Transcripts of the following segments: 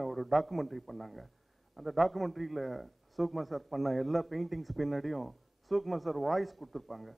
ஒரு டாக்குமெண்ட்ரி பண்ணாங்க. அந்த டாக்குமெண்ட்ரியில் சிவகுமார் சார் பண்ண எல்லா பெயிண்டிங்ஸ் பின்னாடியும் சிவகுமார் சார் வாய்ஸ் கொடுத்துருப்பாங்க.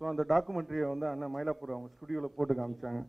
ஸோ அந்த டாக்குமெண்ட்ரியை வந்து அண்ணன் மயிலாப்பூர் அவங்க ஸ்டுடியோவில் போட்டு காமிச்சாங்க.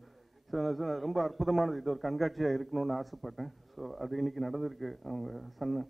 ஸோ ரொம்ப அற்புதமானது. இது ஒரு கண்காட்சியாக இருக்கணும்னு ஆசைப்பட்டேன். ஸோ அது இன்னைக்கு நடந்திருக்கு. அவங்க சன்ன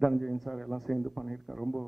தனஞ்சயன் சார் எல்லாம் சேர்ந்து பண்ணியிருக்கேன் ரொம்ப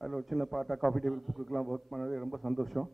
அதில் ஒரு சின்ன பாட்டாக காஃபி டேபிள் புக்குக்கெலாம் ஒர்க் பண்ணது ரொம்ப சந்தோஷம்.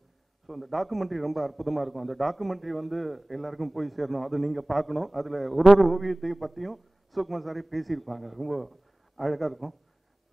ஸோ அந்த டாக்குமெண்ட்ரி ரொம்ப அற்புதமாக இருக்கும். அந்த டாக்குமெண்ட்ரி வந்து எல்லாருக்கும் போய் சேரணும். அது நீங்கள் பார்க்கணும். அதில் ஒரு ஒரு ஓவியத்தையும் பற்றியும் சுகுமார் சாரே பேசியிருப்பாங்க. ரொம்ப அழகாக இருக்கும்.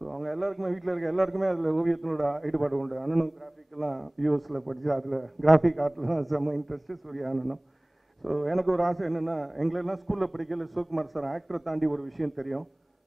ஸோ அவங்க எல்லாருக்குமே வீட்டில் இருக்க எல்லாருக்குமே அதில் ஓவியத்தினோட ஈடுபாடு உண்டு. அண்ணனும் கிராஃபிக்கெல்லாம் யூஎஸில் படித்து அதில் கிராஃபிக் ஆர்ட்லாம் செம்ம இன்ட்ரெஸ்ட்டு சூரிய அண்ணனும். ஸோ எனக்கு ஒரு ஆசை என்னென்னா எங்களெல்லாம் ஸ்கூலில் படிக்கல சிவகுமார் சார் ஆக்டரை தாண்டி ஒரு விஷயம் தெரியும்.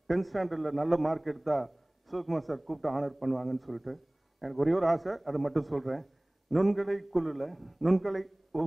டென்த் ஸ்டாண்டர்டில் நல்ல மார்க் எடுத்தால் சிவகுமார் சார் கூப்பிட்டு ஆனர் பண்ணுவாங்கன்னு சொல்லிட்டு. எனக்கு ஒரே ஒரு ஆசை அதை மட்டும் சொல்கிறேன் நுண்கலை குழுவில் நுண்கலை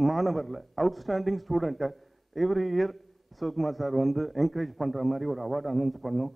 மாணவரில் அவுட்ஸ்டாண்டிங் ஸ்டூடெண்ட்டை எவ்ரி இயர் சிவகுமார் சார் வந்து என்கரேஜ் பண்ணுற மாதிரி ஒரு அவார்டு அனௌன்ஸ் பண்ணும்.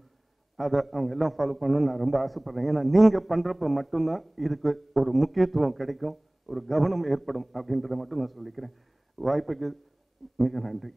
அதை அவங்க எல்லாம் ஃபாலோ பண்ணணும்னு நான் ரொம்ப ஆசைப்படுறேன். ஏன்னா நீங்கள் பண்ணுறப்ப மட்டும்தான் இதுக்கு ஒரு முக்கியத்துவம் கிடைக்கும். ஒரு கவனம் ஏற்படும் அப்படின்றத மட்டும் நான் சொல்லிக்கிறேன். வாய்ப்புக்கு மிக நன்றி.